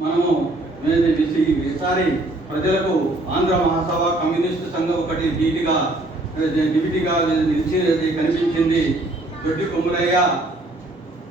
మనము ఈసారి ప్రజలకు ఆంధ్ర మహాసభ కమ్యూనిస్ట్ సంఘం ఒకటి ధీటిగా డివిటీగా నిలిచి కనిపించింది. దొడ్డి కొమ్మరయ్య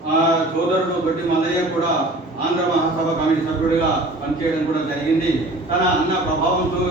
ఆ సోదరుడు దొడ్డి మల్లయ్య కూడా ఆంధ్ర మహాసభ కమిటీ సభ్యుడిగా పనిచేయడం కూడా జరిగింది. తన అన్న ప్రభావంతో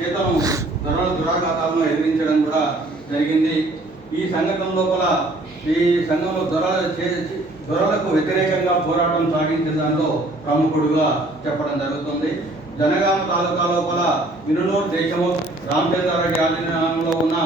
చేతను దుర దురాఘాతాలను ఎదిరించడం కూడా జరిగింది. ఈ సంఘటన లోపల ఈ సంఘంలో దొరల చే- దొరలకు వ్యతిరేకంగా పోరాటం సాగించిన దానిలో ప్రముఖుడుగా చెప్పడం జరుగుతుంది. జనగామ తాలూకా లోపల మినునూరు దేశము రామచంద్రారెడ్డి ఆధీనంలో ఉన్న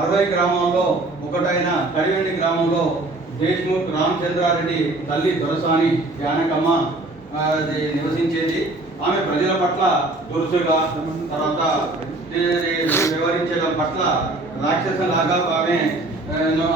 అరవై గ్రామాల్లో ఒకటైన కడివెండి గ్రామంలో దేశ్ముఖ్ రామచంద్రారెడ్డి తల్లి దొరసాని జానకమ్మ అది నివసించేది. ఆమె ప్రజల పట్ల దురుసుగా తర్వాత వివరించడం పట్ల రాక్షసలాగా ఆమె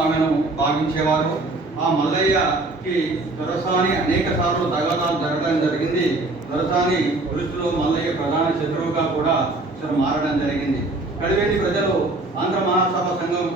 ఆమెను భావించేవారు. ఆ మల్లయ్య కి దొరసాని అనేక సార్లు తగాదాలు జరగడం జరిగింది. దొరసాని దృష్టిలో మల్లయ్య ప్రధాన శత్రువుగా కూడా అసలు మారడం జరిగింది. కడివేటి ప్రజలు ఆంధ్ర మహాసభ సంఘం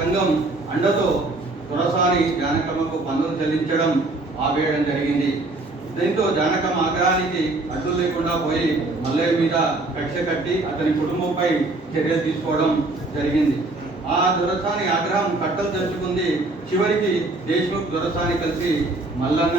సంఘం అండతో దొరసాని జానకమ్మకు పన్నులు చెల్లించడం ఆపేయడం జరిగింది. దీంతో జానకమ్మ ఆగ్రహానికి అడ్డు లేకుండా పోయి మల్లయ్య మీద కక్ష కట్టి అతని కుటుంబంపై చర్యలు తీసుకోవడం జరిగింది. ఆ దొరసాని ఆగ్రహం కట్టలు తెచ్చుకుంది చివరికి దేశ్ముఖ్ దొరసాని కలిసి మల్లన్న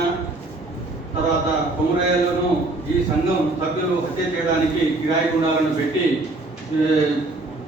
తర్వాత కొమురయ్యలను ఈ సంఘం సభ్యులు హత్య చేయడానికి కిరాయి గుండాలను పెట్టి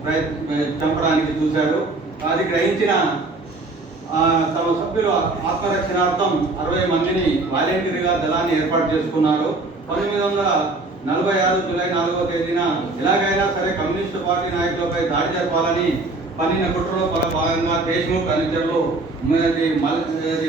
ప్రయత్ చంపడానికి చూశారు. అది గ్రహించిన ఆ, తమ సభ్యులు ఆత్మరక్షణార్థం అరవై మందిని వాలంటీర్గా దళాన్ని ఏర్పాటు చేసుకున్నారు. పంతొమ్మిది వందల నలభై ఆరు జూలై నాలుగవ తేదీన ఎలాగైనా సరే కమ్యూనిస్టు పార్టీ నాయకులపై దాడి జరపాలని పన్నిన కుట్రలో పల భాగంగా దేశ్ముఖ్ అనుచరులు ఇది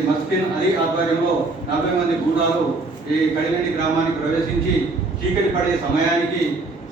మస్కిన్ అలీ ఆధ్వర్యంలో నలభై మంది గూడాలు ఈ కడివేడి గ్రామానికి ప్రవేశించి చీకటి పడే సమయానికి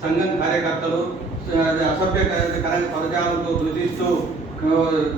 సంఘం కార్యకర్తలు స- అసభ్యకర పదజాలంతో దూషిస్తూ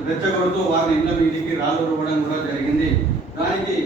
రెచ్చగొడుతూ వారిని ఇళ్ళ మీదికి రాళ్ళు రువ్వడం కూడా జరిగింది. దానికి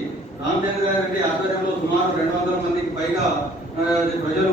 రామచంద్రారెడ్డి ఆధ్వర్యంలో సుమారు రెండు వందల మందికి పైగా ప్రజలు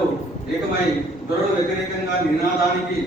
ఏకమై దొరలు వ్యతిరేకంగా నినాదానికి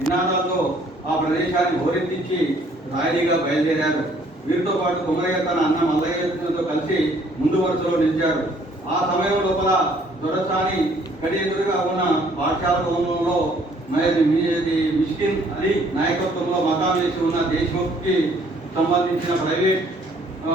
నినాదాలతో ఆ ప్రదేశాన్ని హోరెత్తించి రాయలీగా బయలుదేరారు. వీరితో పాటు కుమరయ్య తన అన్న మల్లయ్యతో కలిసి ముందు వరుసలో నిలిచారు. ఆ సమయం లోపల దొరసాని కడి ఎదురుగా ఉన్న పాఠశాల భవనంలో మరి మిస్కిన్ అలీ నాయకత్వంలో మకాం చేసి ఉన్న దేశ్ముఖ్కి సంబంధించిన ప్రైవేట్ ఆ,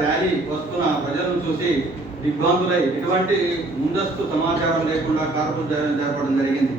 ర్యాలీ వస్తున్న ప్రజలను చూసి దిగ్భ్రాంతులై ఎటువంటి ముందస్తు సమాచారం లేకుండా కాల్పులు జర- జరపడం జరిగింది.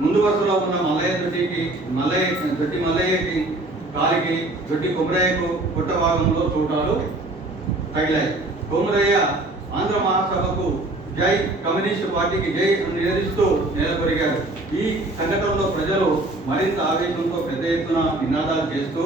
ముందు వరుసలో ఉన్న మల్లయ్య దొడ్డికి మల్లయ్య దొడ్డి మల్లయ్యకి కాలికి దొడ్డి కుమరయ్యకు పుట్ట భాగంలో చూటాలు తగిలాయి. కొమరయ్య ఆంధ్ర మహాసభకు జై కమ్యూనిస్ట్ పార్టీకి జై అని నిలదీస్తూ నేలకొరిగారు ఈ సంఘటనలో ప్రజలు మరింత ఆవేశంతో పెద్ద ఎత్తున నినాదాలు చేస్తూ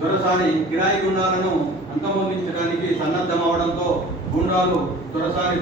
దొరసాని కిరాయి గుండాలను అంతమొందించడానికి సన్నద్ధమవడంతో గుండాలు దొరసాని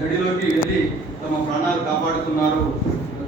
గడిలోకి వెళ్ళి తమ ప్రాణాలు కాపాడుతున్నారు.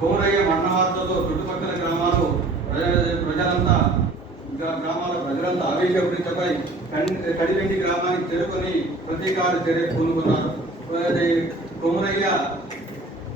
గౌరయ్య మరణవార్తతో చుట్టుపక్కల గ్రామాలు ప్రజ- ప్రజలంతా గ్రామాల ప్రజలంతా ఆవేశపడితపై కడివెండి గ్రామానికి చేరుకొని ప్రతీకార చర్య పూనుకున్నారు కొమురయ్య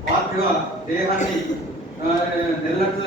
పార్థివ దేహాన్ని నెల్లట్ల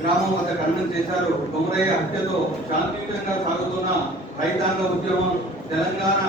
గ్రామం వద్ద ఖననం చేశారు. కొమురయ్య హత్యతో శాంతియుతంగా సాగుతున్న రైతాంగ ఉద్యమం తెలంగాణ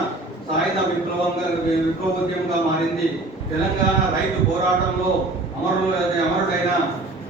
సాయుధ విప్లవంగా విప్లవోద్యమంగా మారింది. తెలంగాణ రైతు పోరాటంలో అమరు అమరుడైన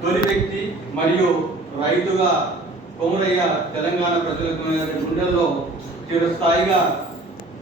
తొలి వ్యక్తి మరియు రైతుగా కొమురయ్య తెలంగాణ ప్రజలకు గుండెల్లో చిరస్థాయిగా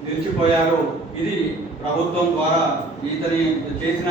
నిలిచిపోయారు ఇది ప్రభుత్వం ద్వారా ఇతని చేసిన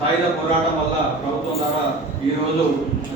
సాయుధ పోరాటం వల్ల ప్రభుత్వం ద్వారా ఈరోజు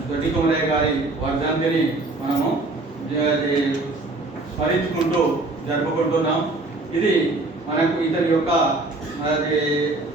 దొడ్డి కొమరయ్య గారి వర్ధంతిని మనము స్మరించుకుంటూ జరుపుకుంటున్నాం. ఇది మనకు ఇతని యొక్క అది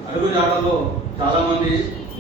అడుగుజాడల్లో చాలామంది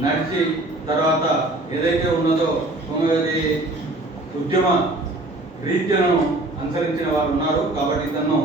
నడిచి తర్వాత ఏదైతే ఉన్నదో సోమవారి ఉద్యమ రీత్యను అనుసరించిన వారు ఉన్నారు. కాబట్టి ఇతను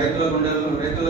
రైతుల గుండెలను రైతుల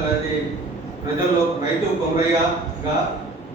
ప్రజల్లో రైతు కొమరయ్యగా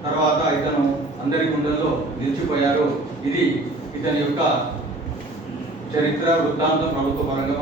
తర్వాత ఇతను అందరి గుండెల్లో నిలిచిపోయారు. ఇది ఇతని యొక్క చరిత్ర వృత్తాంతం ప్రభుత్వ పరంగా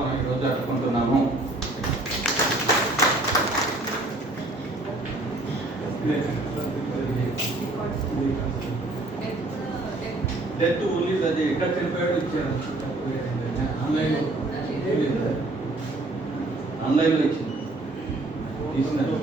డెత్ ఓన్లీ అది ఎక్కడ చనిపోయాడో ఇచ్చారు. ఆన్లైన్లో ఆన్లైన్లో ఇచ్చింది. తీసినారు.